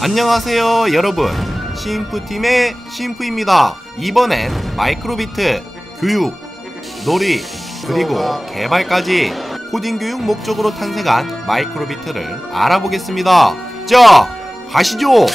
안녕하세요 여러분. 심프팀의 심프입니다. 이번엔 마이크로비트 교육 놀이 그리고 개발까지 코딩 교육 목적으로 탄생한 마이크로비트를 알아보겠습니다. 자 가시죠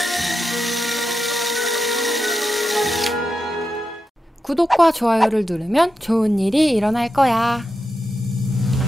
구독과 좋아요를 누르면 좋은 일이 일어날 거야.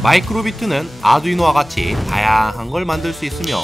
마이크로비트는 아두이노와 같이 다양한 걸 만들 수 있으며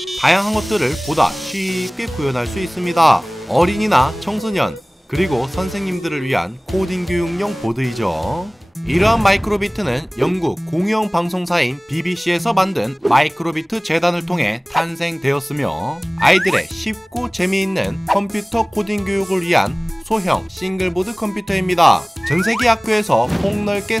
다양한 것들을 보다 쉽게 구현할 수 있습니다. 어린이나 청소년 그리고 선생님들을 위한 코딩 교육용 보드이죠. 이러한 마이크로비트는 영국 공영 방송사인 BBC에서 만든 마이크로비트 재단을 통해 탄생되었으며 아이들의 쉽고 재미있는 컴퓨터 코딩 교육을 위한 소형 싱글보드 컴퓨터입니다. 전 세계 학교에서 폭넓게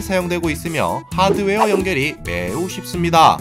사용되고 있으며 하드웨어 연결이 매우 쉽습니다.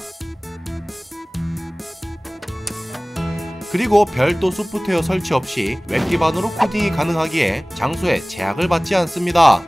그리고 별도 소프트웨어 설치 없이 웹 기반으로 코딩이 가능하기에 장소에 제약을 받지 않습니다.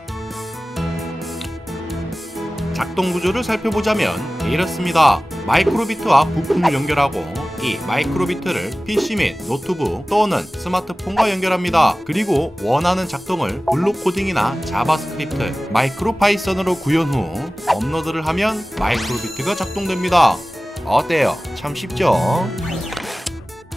작동 구조를 살펴보자면 이렇습니다. 마이크로비트와 부품을 연결하고 이 마이크로비트를 PC 및 노트북 또는 스마트폰과 연결합니다. 그리고 원하는 작동을 블록 코딩이나 자바스크립트, 마이크로 파이썬으로 구현 후 업로드를 하면 마이크로비트가 작동됩니다. 어때요? 참 쉽죠?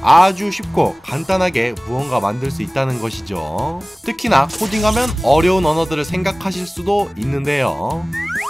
아주 쉽고 간단하게 무언가 만들 수 있다는 것이죠. 특히나 코딩하면 어려운 언어들을 생각하실 수도 있는데요.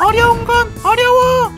어려운 건 어려워!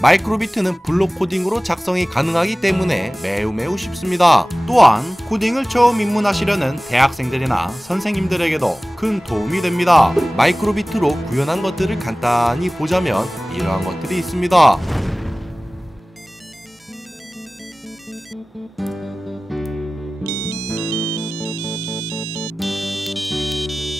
마이크로비트는 블록 코딩으로 작성이 가능하기 때문에 매우 매우 쉽습니다. 또한 코딩을 처음 입문하시려는 대학생들이나 선생님들에게도 큰 도움이 됩니다. 마이크로비트로 구현한 것들을 간단히 보자면 이러한 것들이 있습니다.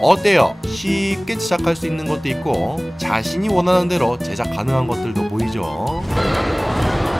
어때요? 쉽게 제작할 수 있는 것도 있고 자신이 원하는 대로 제작 가능한 것들도 보이죠.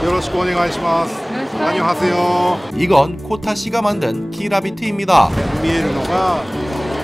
よろしくお願いします안녕하세요 이건 코타 씨가 만든 키라비트입니다. 見えるのが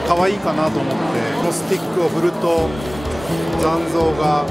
可愛いかなと思ってこのスティックを振ると残像が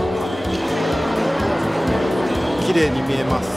綺麗に見えます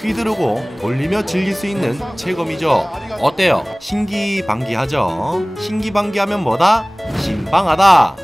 휘두르고 돌리며 즐길 수 있는 체검이죠. 어때요? 신기방기하죠? 신기방기하면 뭐다? 신방하다.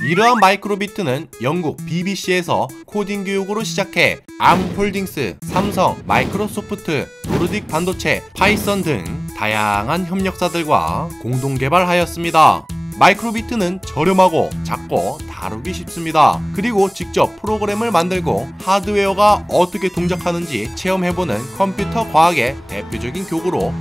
이러한 마이크로비트는 영국 BBC에서 코딩 교육으로 시작해 암홀딩스, 삼성, 마이크로소프트, 노르딕 반도체, 파이썬 등 다양한 협력사들과 공동 개발하였습니다. 마이크로 비트는 저렴하고 작고 다루기 쉽습니다. 그리고 직접 프로그램을 만들고 하드웨어가 어떻게 동작하는지 체험해보는 컴퓨터 과학의 대표적인 교구로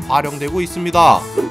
활용되고 있습니다.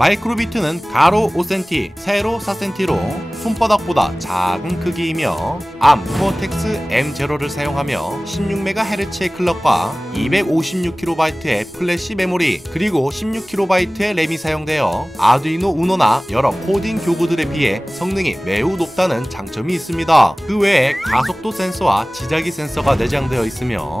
마이크로비트는 가로 5cm, 세로 4cm로 손바닥보다 작은 크기이며 암 코어텍스 M0를 사용하며 16MHz의 클럭과 256KB의 플래시 메모리 그리고 16KB의 램이 사용되어 아두이노 우노나 여러 코딩 교구들에 비해 성능이 매우 높다는 장점이 있습니다. 그 외에 가속도 센서와 지자기 센서가 내장되어 있으며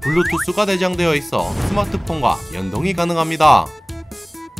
블루투스가 내장되어 있어 스마트폰과 연동이 가능합니다.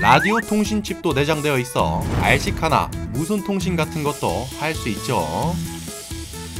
라디오 통신 칩도 내장되어 있어 RC카나 무선 통신 같은 것도 할 수 있죠.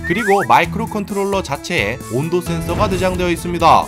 그리고 마이크로 컨트롤러 자체에 온도 센서가 내장되어 있습니다.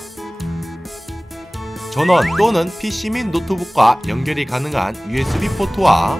전원 또는 PC 및 노트북과 연결이 가능한 USB 포트와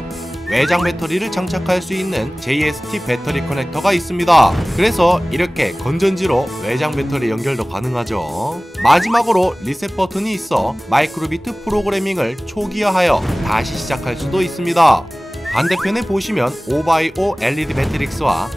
외장 배터리를 장착할 수 있는 JST 배터리 커넥터가 있습니다. 그래서 이렇게 건전지로 외장 배터리 연결도 가능하죠. 마지막으로 리셋 버튼이 있어 마이크로비트 프로그래밍을 초기화하여 다시 시작할 수도 있습니다. 반대편에 보시면 5x5 LED 매트릭스와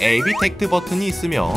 AB 텍트 버튼이 있으며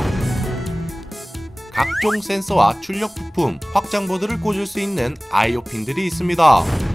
각종 센서와 출력 부품, 확장보드를 꽂을 수 있는 I.O 핀들이 있습니다.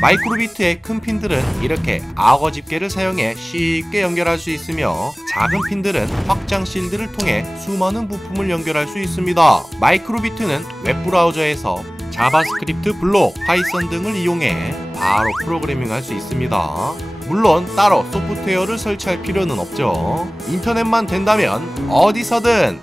마이크로비트의 큰 핀들은 이렇게 악어 집게를 사용해 쉽게 연결할 수 있으며 작은 핀들은 확장 실드를 통해 수많은 부품을 연결할 수 있습니다. 마이크로비트는 웹브라우저에서 자바스크립트, 블록, 파이썬 등을 이용해 바로 프로그래밍 할 수 있습니다. 물론 따로 소프트웨어를 설치할 필요는 없죠. 인터넷만 된다면 어디서든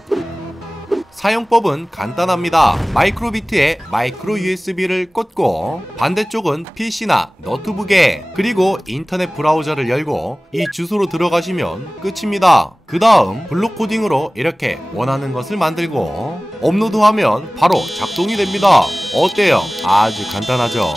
사용법은 간단합니다. 마이크로비트에 마이크로 USB를 꽂고 반대쪽은 PC나 노트북에 그리고 인터넷 브라우저를 열고 이 주소로 들어가시면 끝입니다. 그 다음 블록 코딩으로 이렇게 원하는 것을 만들고 업로드하면 바로 작동이 됩니다. 어때요? 아주 간단하죠?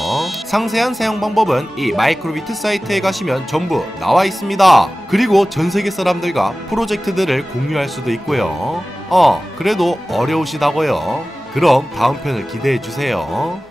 상세한 사용 방법은 이 마이크로비트 사이트에 가시면 전부 나와 있습니다. 그리고 전 세계 사람들과 프로젝트들을 공유할 수도 있고요. 어, 그래도 어려우시다고요? 그럼 다음 편을 기대해 주세요.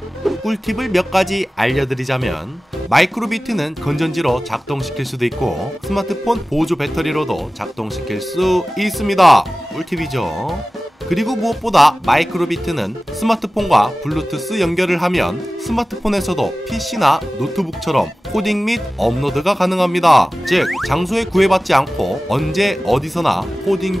꿀팁을 몇 가지 알려드리자면 마이크로비트는 건전지로 작동시킬 수도 있고 스마트폰 보조 배터리로도 작동시킬 수 있습니다. 꿀팁이죠. 그리고 무엇보다 마이크로비트는 스마트폰과 블루투스 연결을 하면 스마트폰에서도 PC나 노트북처럼 코딩 및 업로드가 가능합니다. 즉, 장소에 구애받지 않고 언제 어디서나 코딩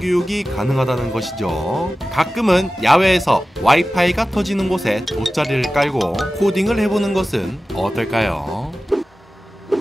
교육이 가능하다는 것이죠. 가끔은 야외에서 와이파이가 터지는 곳에 돗자리를 깔고 코딩을 해보는 것은 어떨까요?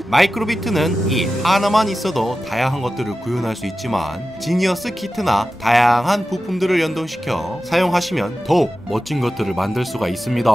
마이크로비트는 이 하나만 있어도 다양한 것들을 구현할 수 있지만 지니어스 키트나 다양한 부품들을 연동시켜 사용하시면 더욱 멋진 것들을 만들 수가 있습니다.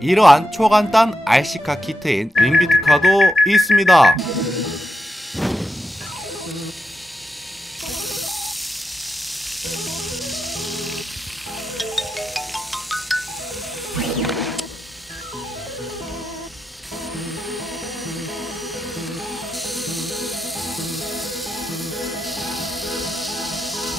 이러한 초간단 RC카 키트인 링비트카도 있습니다.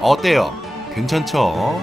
어때요? 괜찮죠?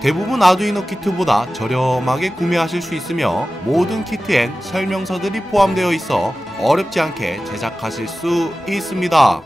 대부분 아두이노 키트보다 저렴하게 구매하실 수 있으며 모든 키트엔 설명서들이 포함되어 있어 어렵지 않게 제작하실 수 있습니다.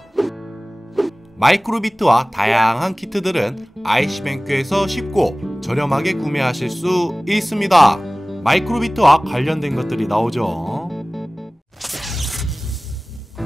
마이크로비트와 다양한 키트들은 IC뱅크에서 쉽고 저렴하게 구매하실 수 있습니다. 마이크로비트와 관련된 것들이 나오죠.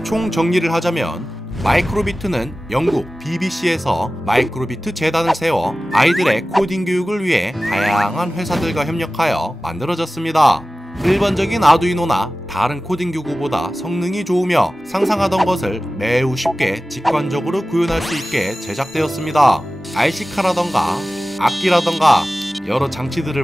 총 정리를 하자면 마이크로비트는 영국 BBC에서 마이크로비트 재단을 세워 아이들의 코딩 교육을 위해 다양한 회사들과 협력하여 만들어졌습니다. 일반적인 아두이노나 다른 코딩 교구보다 성능이 좋으며 상상하던 것을 매우 쉽게 직관적으로 구현할 수 있게 제작되었습니다. RC카라던가 악기라던가 여러 장치들을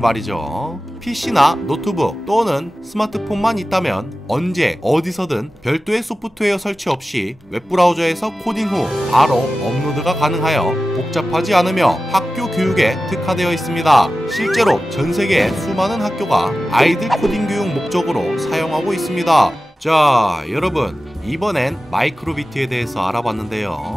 말이죠. PC나 노트북 또는 스마트폰만 있다면 언제 어디서든 별도의 소프트웨어 설치 없이 웹브라우저에서 코딩 후 바로 업로드가 가능하여 복잡하지 않으며 학교 교육에 특화되어 있습니다. 실제로 전 세계의 수많은 학교가 아이들 코딩 교육 목적으로 사용하고 있습니다. 자, 여러분 이번엔 마이크로비트에 대해서 알아봤는데요.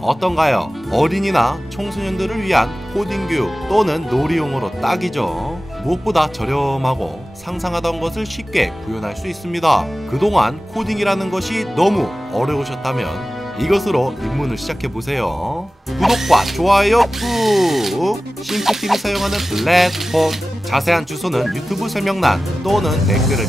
어떤가요? 어린이나 청소년들을 위한 코딩 교육 또는 놀이용으로 딱이죠. 무엇보다 저렴하고 상상하던 것을 쉽게 구현할 수 있습니다. 그동안 코딩이라는 것이 너무 어려우셨다면 이것으로 입문을 시작해보세요. 구독과 좋아요 꾹! 싱크TV 사용하는 플랫폼 자세한 주소는 유튜브 설명란 또는 댓글을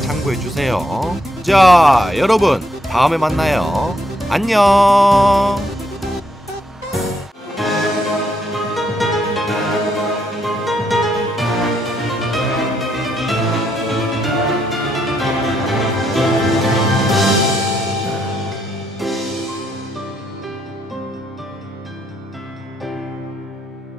참고해주세요. 자, 여러분 다음에 만나요. 안녕